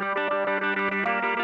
Música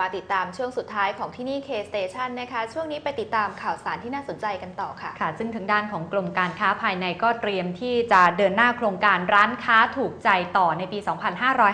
มาติดตามช่วงสุดท้ายของที่นี่ K Station นะคะ ช่วงนี้ไปติดตามข่าวสารที่น่าสนใจกันต่อค่ะ ค่ะ ซึ่งทางด้านของกรมการค้าภายในก็เตรียมที่จะเดินหน้าโครงการร้านค้าถูกใจต่อในปี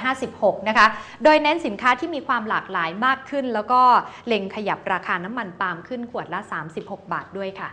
2556 นะคะ โดยเน้นสินค้าที่มีความหลากหลายมากขึ้น แล้วก็เล็งขยับราคาน้ำมันปาล์มขึ้นขวดละ 36 บาทด้วยค่ะ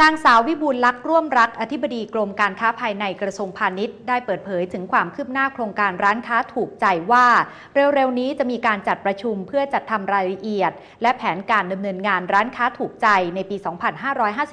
นางสาววิบูลลักษ์ร่วมรักอธิบดีกรมการค้าภายในกระทรวงพาณิชย์ ได้เปิดเผยถึงความคืบหน้าโครงการร้านค้าถูกใจว่า เร็วๆนี้จะมีการจัดประชุมเพื่อจัดทำรายละเอียด และแผนการดำเนินงานร้านค้าถูกใจในปี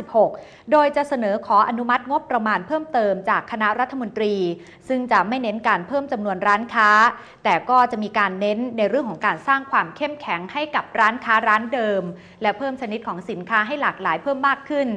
2556 โดยจะเสนอขออนุมัติงบประมาณเพิ่มเติมจากคณะรัฐมนตรี ซึ่งจะไม่เน้นการเพิ่มจำนวนร้านค้า แต่ก็จะมีการเน้นในเรื่องของการสร้างความเข้มแข็งให้กับร้านค้าร้านเดิม และเพิ่มชนิดของสินค้าให้หลากหลายเพิ่มมากขึ้น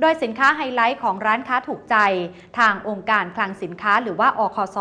โดยสินค้าไฮไลท์ของร้านค้าถูกใจ ทางองค์การคลังสินค้าหรือว่าอคส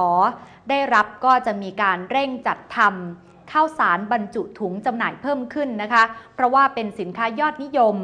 ได้รับก็จะมีการเร่งจัดทำข้าวสารบรรจุถุงจำหน่ายเพิ่มขึ้นนะคะ เพราะว่าเป็นสินค้ายอดนิยม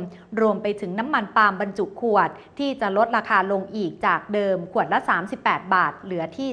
รวมไปถึงน้ำมันปาล์มบรรจุขวด ที่จะลดราคาลงอีกจากเดิมขวดละ 38 บาท เหลือที่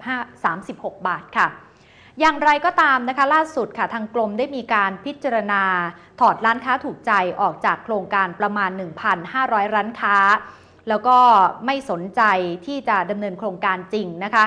35 36 บาทค่ะ อย่างไรก็ตามนะคะล่าสุดค่ะทางกรมได้มีการพิจารณา ถอดร้านค้าถูกใจออกจากโครงการประมาณ 1,500 ร้านค้า แล้วก็ไม่สนใจที่จะดำเนินโครงการจริงนะคะ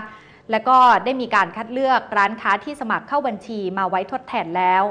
แล้วก็ได้มีการคัดเลือกร้านค้าที่สมัครเข้าบัญชีมาไว้ทดแทนแล้ว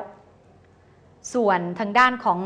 ส่วนทางด้านของ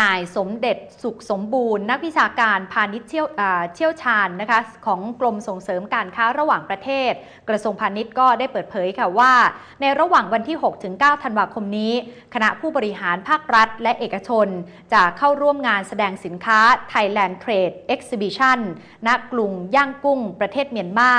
นายสมเด็จสุขสมบูรณ์ นักวิชาการพาณิชย์เชี่ยวเชี่ยวชาญนะคะของกรมส่งเสริมการค้าระหว่างประเทศ กระทรวงพาณิชย์ก็ได้เปิดเผยค่ะว่า ในระหว่างวันที่6ถึง9ธันวาคมนี้ คณะผู้บริหารภาครัฐ และเอกชน จะเข้าร่วมงานแสดงสินค้า Thailand Trade Exhibition ณกรุงย่างกุ้ง ประเทศเมียนมา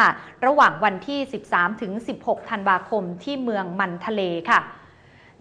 ระหว่างวันที่ 13ถึง16 ธันวาคมที่เมืองมันทะเลค่ะ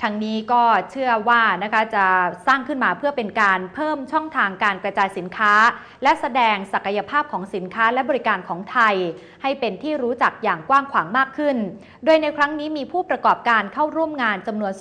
ทางนี้ก็เชื่อว่านะคะจะสร้างขึ้นมาเพื่อเป็นการเพิ่มช่องทางการกระจายสินค้า และแสดงศักยภาพของสินค้าและบริการของไทย ให้เป็นที่รู้จักอย่างกว้างขวางมากขึ้น โดยในครั้งนี้มีผู้ประกอบการเข้าร่วมงานจำนวน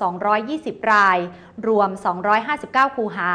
220 ราย รวม 259 คูหา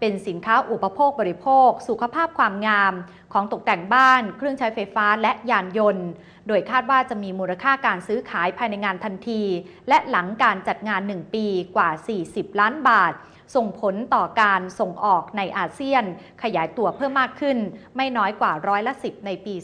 เป็นสินค้าอุปโภคบริโภค สุขภาพความงาม ของตกแต่งบ้าน เครื่องใช้ไฟฟ้าและยานยนต์ โดยคาดว่าจะมีมูลค่าการซื้อขายภายในงานทันที และหลังการจัดงาน 1 ปีกว่า 40 ล้านบาท ส่งผลต่อการส่งออกในอาเซียน ขยายตัวเพิ่มมากขึ้น ไม่น้อยกว่าร้อยละ 10 ในปี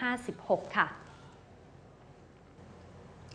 2556 ค่ะ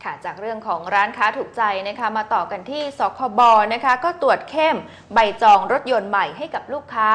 ค่ะจากเรื่องของร้านค้าถูกใจนะคะมาต่อกันที่สคบนะคะ ก็ตรวจเข้มใบจองรถยนต์ใหม่ให้กับลูกค้า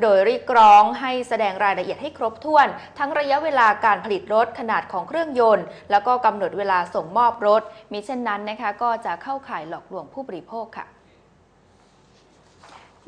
โดยเรียกร้องให้แสดงรายละเอียดให้ครบถ้วน ทั้งระยะเวลาการผลิตรถขนาดของเครื่องยนต์ แล้วก็กำหนดเวลาส่งมอบรถมิเช่นนั้นนะคะก็จะเข้าข่ายหลอกลวงผู้บริโภคค่ะ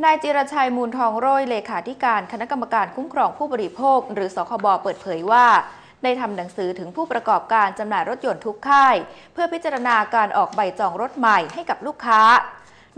นายจิรชัยมูลทองโรยเลขาธิการคณะกรรมการคุ้มครองผู้บริโภค หรือสคบเปิดเผยว่า ได้ทำหนังสือถึงผู้ประกอบการจำหน่ายรถยนต์ทุกค่าย เพื่อพิจารณาการออกใบจองรถใหม่ให้กับลูกค้า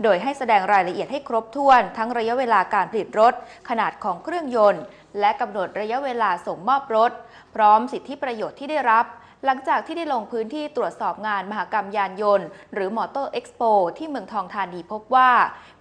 โดยให้แสดงรายละเอียดให้ครบถ้วน ทั้งระยะเวลาการผลิตรถ ขนาดของเครื่องยนต์ และกำหนดระยะเวลาส่งมอบรถ พร้อมสิทธิประโยชน์ที่ได้รับหลังจากที่ได้ลงพื้นที่ตรวจสอบงานมหกรรมยานยนต์ หรือมอเตอร์เอ็กซ์โปที่เมืองทองธานีพบว่า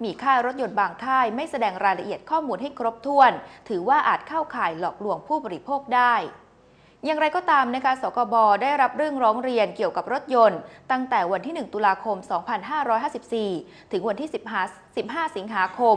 มีค่ายรถยนต์บางค่ายไม่แสดงรายละเอียดข้อมูลให้ครบถ้วน ถือว่าอาจเข้าข่ายหลอกลวงผู้บริโภคได้ อย่างไรก็ตามนะคะสกบได้รับเรื่องร้องเรียนเกี่ยวกับรถยนต์ ตั้งแต่วันที่ 1 ตุลาคม 2554 ถึงวันที่ 15 15สิงหาคม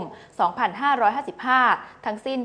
2555 ทั้งสิ้น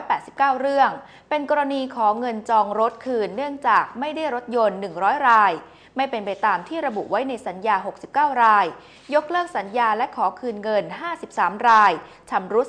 889 เรื่อง เป็นกรณีขอเงินจองรถคืนเนื่องจากไม่ได้รถยนต์ 100 ราย ไม่เป็นไปตามที่ระบุไว้ในสัญญา 69 ราย ยกเลิกสัญญาและขอคืนเงิน 53 รายชำรุด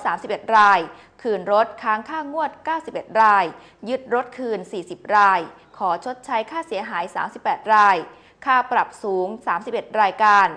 231 ราย คืนรถค้างค่างวด 91 ราย ยึดรถคืน 40 ราย ขอชดใช้ค่าเสียหาย 38 ราย ค่าปรับสูง 31 รายการ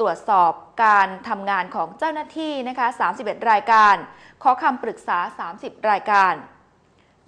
ตรวจสอบการทำงานของเจ้าหน้าที่นะคะ 31 รายการ ขอคำปรึกษา 30 รายการ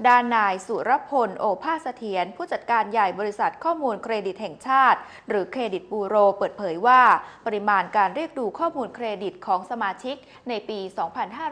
ด้านนายสุรพล โอภาสเถียรผู้จัดการใหญ่บริษัทข้อมูลเครดิตแห่งชาติ หรือเครดิตบูโร เปิดเผยว่า ปริมาณการเรียกดูข้อมูลเครดิตของสมาชิกในปี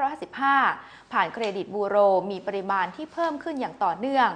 2555 ผ่านเครดิตบูโร มีปริมาณที่เพิ่มขึ้นอย่างต่อเนื่อง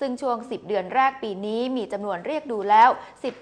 ซึ่งช่วง 10 เดือนแรกปีนี้มีจำนวนเรียกดูแล้ว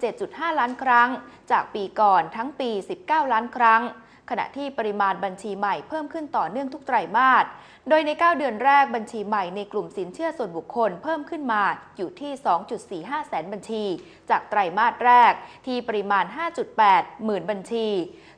17.5 ล้านครั้ง จากปีก่อนทั้งปี 19 ล้านครั้ง ขณะที่ปริมาณบัญชีใหม่เพิ่มขึ้นต่อเนื่องทุกไตรมาส โดยใน 9 เดือนแรกบัญชีใหม่ในกลุ่มสินเชื่อส่วนบุคคลเพิ่มขึ้นมาอยู่ที่ 2.45 แสนบัญชี จากไตรมาสแรกที่ปริมาณ 5.8 หมื่นบัญชี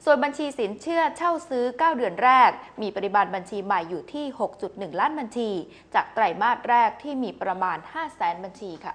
ส่วนบัญชีสินเชื่อเช่าซื้อ 9 เดือนแรก มีปริมาณบัญชีใหม่อยู่ที่ 6.1 ล้านบัญชี จากไตรมาสแรกที่มีประมาณ 5 แสนบัญชีค่ะ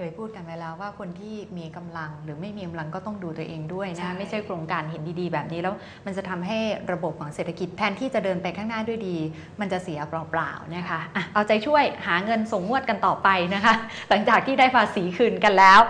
เคยพูดกันไปแล้วว่าคนที่มีกำลังหรือไม่มีกำลังก็ต้องดูตัวเองด้วยใช่นะไม่ใช่โครงการเห็นดีๆ แบบนี้แล้วมันจะทำให้ระบบของเศรษฐกิจแทนที่จะเดินไปข้างหน้าด้วยดี มันจะเสียเปล่าๆนะคะอะเอาใจช่วยหาเงินส่งงวดกันต่อไปนะคะ หลังจากที่ได้ภาษีคืนกันแล้ว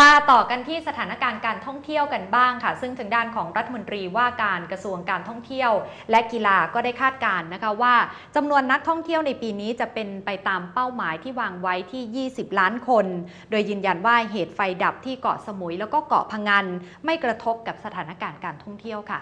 มาต่อกันที่สถานการณ์การท่องเที่ยวกันบ้างค่ะ ซึ่งทางด้านของรัฐมนตรีว่าการกระทรวงการท่องเที่ยว และกีฬาก็ได้คาดการณ์นะคะว่าจำนวนนักท่องเที่ยวในปีนี้จะเป็นไปตามเป้าหมายที่วางไว้ที่ 20 ล้านคนโดยยืนยันว่าเหตุไฟดับที่เกาะสมุยแล้วก็เกาะพังงนไม่กระทบกับสถานการณ์การท่องเที่ยวค่ะ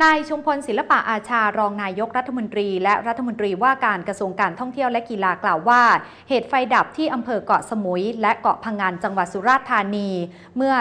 นายชุมพลศิลปะอาชารองนายกรัฐมนตรี และรัฐมนตรีว่าการกระทรวงการท่องเที่ยวและกีฬากล่าวว่า เหตุไฟดับที่อำเภอเกาะสมุย และเกาะพังงานจังหวัดสุราษฎร์ธานี เมื่อ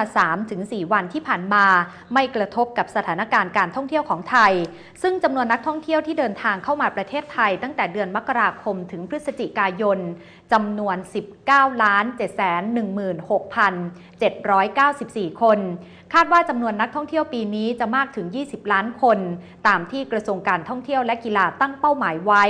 3-4 วันที่ผ่านมา ไม่กระทบกับสถานการณ์การท่องเที่ยวของไทย ซึ่งจำนวนนักท่องเที่ยวที่เดินทางเข้ามาประเทศไทย ตั้งแต่เดือนมกราคมถึงพฤศจิกายนจำนวน 19 ล้าน716,794 คน คาดว่าจำนวนนักท่องเที่ยวปีนี้จะมากถึง 20 ล้านคน ตามที่กระทรวงการท่องเที่ยวและกีฬาตั้งเป้าหมายไว้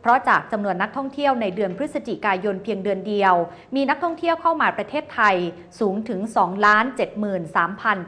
เพราะจากจำนวนนักท่องเที่ยวในเดือนพฤศจิกายนเพียงเดือนเดียว มีนักท่องเที่ยวเข้ามาประเทศไทยสูงถึง2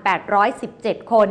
73,817 คน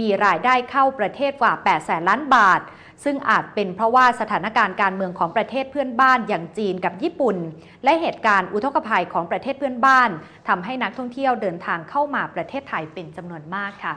มีรายได้เข้าประเทศกว่า 8 แสนล้านบาท ซึ่งอาจเป็นเพราะว่าสถานการณ์การเมืองของประเทศเพื่อนบ้านอย่างจีนกับญี่ปุ่น และเหตุการณ์อุทกภัยของประเทศเพื่อนบ้านทำให้นักท่องเที่ยวเดินทางเข้ามาประเทศไทยเป็นจำนวนมากค่ะ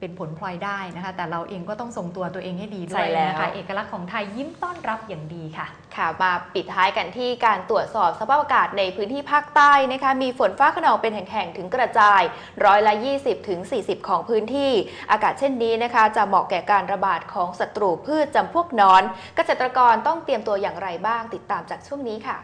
เป็นผลพลอยได้นะคะ แต่เราเองก็ต้องทรงตัวตัวเองให้ดีด้ใช่วยแล้วนะคะเอกลักษณ์ของไทยยิ้มต้อนรับอย่างดีค่ะ ค่ะมาปิดท้ายกันที่การตรวจสอบสภาพอากาศในพื้นที่ภาคใต้นะคะมีฝนฟ้าขนองเป็นแห่งๆถึงกระจายร้อยละ 20ถึง40 ของพื้นที่ อากาศเช่นนี้นะคะ จะเหมาะแก่การระบาดของศัตรูพืชจำพวกหนอน เกษตรกรต้องเตรียมตัวอย่างไรบ้างติดตามจากช่วงนี้ค่ะ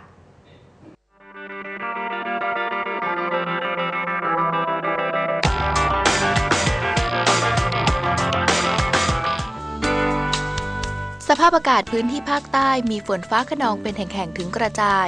าพอากาศพื้นที่ภาคใต้มีฝนฟ้าขนองเป็นแห่งๆถึงกระจาย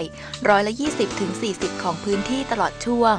ร้อยละ 20ถึง40 ของพื้นที่ตลอดช่วง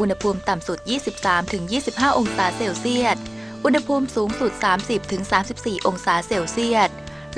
อุณหภูมิต่ำสุด 23ถึง25 องศาเซลเซียส อุณหภูมิสูงสุด 30ถึง34 องศาเซลเซียส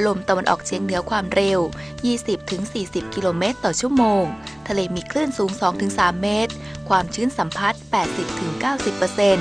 ลมตะวันออกเฉียงเหนือความเร็ว 20ถึง40 กิโลเมตรต่อชั่วโมง ทะเลมีคลื่นสูง 2-3 เมตร ความชื้นสัมพัทธ์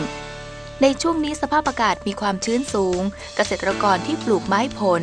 80-90%ในช่วงนี้สภาพอากาศมีความชื้นสูง เกษตรกรที่ปลูกไม้ผล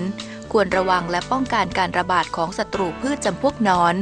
ควรระวังและป้องกันการระบาดของศัตรูพืชจำพวกนอน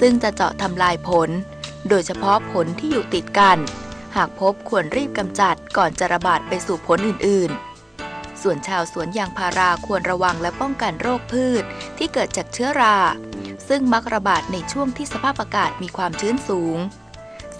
ซึ่งจะเจาะทำลายผล โดยเฉพาะผลที่อยู่ติดกัน หากพบควรรีบกำจัดก่อนจะระบาดไปสู่ผลอื่น ๆ ส่วนชาวสวนยางพาราควรระวังและป้องกันโรคพืชที่เกิดจากเชื้อรา ซึ่งมักระบาดในช่วงที่สภาพอากาศมีความชื้นสูง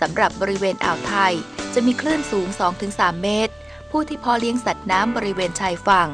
สำหรับบริเวณอ่าวไทยจะมีคลื่นสูง 2-3 เมตร ผู้ที่พอเลี้ยงสัตว์น้ำบริเวณชายฝั่ง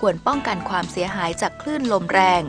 ควรป้องกันความเสียหายจากคลื่นลมแรง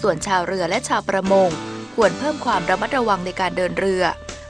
ส่วนชาวเรือและชาวประมง ควรเพิ่มความระมัดระวังในการเดินเรือ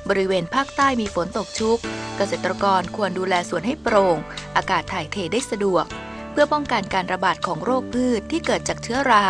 บริเวณภาคใต้มีฝนตกชุก เกษตรกรควรดูแลสวนให้โปร่ง อากาศถ่ายเทได้สะดวก เพื่อป้องกันการระบาดของโรคพืชที่เกิดจากเชื้อรา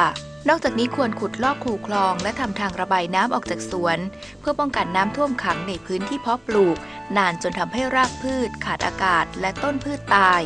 นอกจากนี้ควรขุดลอกคูคลองและทำทางระบายน้ำออกจากสวน เพื่อป้องกันน้ำท่วมขังในพื้นที่เพาะปลูก นานจนทำให้รากพืช ขาดอากาศและต้นพืชตาย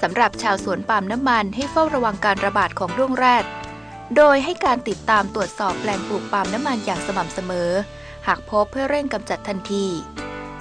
สำหรับชาวสวนปาล์มน้ำมันให้เฝ้าระวังการระบาดของด้วงแรด โดยให้การติดตามตรวจสอบแปลงปลูกปาล์มน้ำมันอย่างสม่ำเสมอ หากพบเพื่อเร่งกำจัดทันที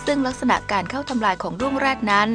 ซึ่งลักษณะการเข้าทำลายของด้วงแรดนั้น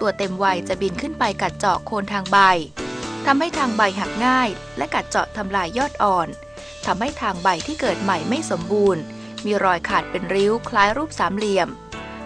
ตัวเต็มวัยจะบินขึ้นไปกัดเจาะโคนทางใบทำให้ทางใบหักง่าย และกัดเจาะทำลายยอดอ่อนทำให้ทางใบที่เกิดใหม่ไม่สมบูรณ์ มีรอยขาดเป็นริ้วคล้ายรูปสามเหลี่ยม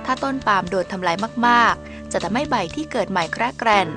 ถ้าต้นปาล์มโดนทำลายมากๆ จะทำให้ใบที่เกิดใหม่แครกแกรน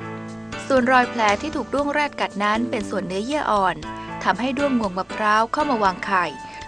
ส่วนรอยแผลที่ถูกด้วงแรดกัดนั้นเป็นส่วนเนื้อเยื่ออ่อนทำให้ด้วงงวงมะพร้าวเข้ามาวางไข่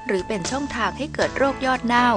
หรือเป็นช่องทางให้เกิดโรคยอดเน่า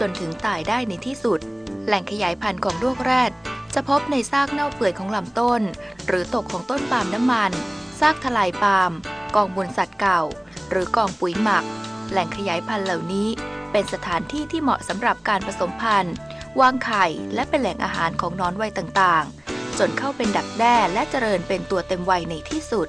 จนถึงตายได้ในที่สุด แหล่งขยายพันธุ์ของด้วงแรดจะพบในซากเน่าเปื่อยของลำต้น หรือตกของต้นปาล์มน้ำมัน ซากทลายปาล์มกองมูลสัตว์เก่า หรือกองปุ๋ยหมัก แหล่งขยายพันธุ์เหล่านี้ เป็นสถานที่ที่เหมาะสำหรับการผสมพันธุ์ วางไข่ และเป็นแหล่งอาหารของนอนวัยต่างๆ จนเข้าเป็นดักแด้และเจริญเป็นตัวเต็มวัยในที่สุด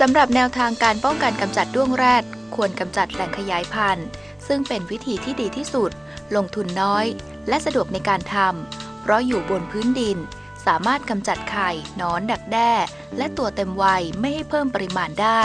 สำหรับแนวทางการป้องกันกำจัดด้วงแรด ควรกำจัดแหล่งขยายพันธุ์ ซึ่งเป็นวิธีที่ดีที่สุด ลงทุนน้อย และสะดวกในการทำเพราะอยู่บนพื้นดิน สามารถกำจัดไข่นอนดักแด้ และตัวเต็มวัยไม่ให้เพิ่มปริมาณได้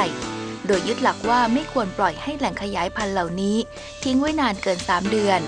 โดยยึดหลักว่าไม่ควรปล่อยให้แหล่งขยายพันธุ์เหล่านี้ ทิ้งไว้นานเกิน 3 เดือน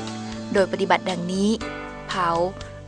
โดยปฏิบัติดังนี้ เผา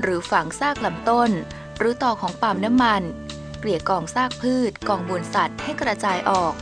หรือฝังซากลำต้น หรือต่อของปาล์มน้ำมัน เกลี่ยกองซากพืชกองมูลสัตว์ให้กระจายออก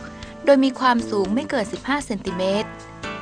โดยมีความสูงไม่เกิน 15 เซนติเมตร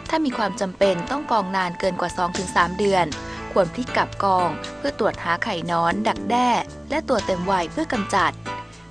ถ้ามีความจำเป็นต้องกองนานเกินกว่า 2-3 เดือน ควรพลิกกลับกองเพื่อตรวจหาไข่นอน ดักแด้ และตัวเต็มวัยเพื่อกำจัด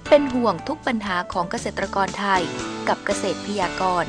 เป็นห่วงทุกปัญหาของเกษตรกรไทย กับเกษตรพยากร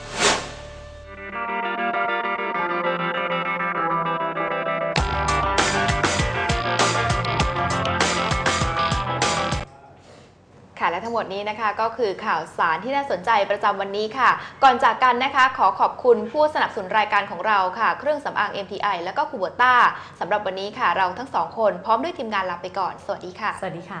และทั้งหมดนี้นะคะก็คือข่าวสารที่น่าสนใจประจำวันนี้ค่ะ ก่อนจากกันนะคะขอขอบคุณผู้สนับสนุนรายการของเราค่ะ เครื่องสำอาง MTI แล้วก็คูเบต้าสำหรับวันนี้ค่ะ เราทั้งสองคนพร้อมด้วยทีมงานลาไปก่อน สวัสดีค่ะ สวัสดีค่ะ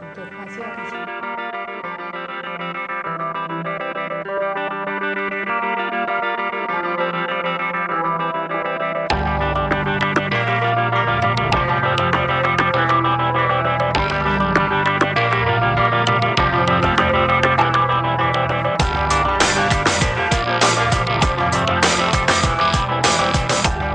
สังเกตความเชื่อที่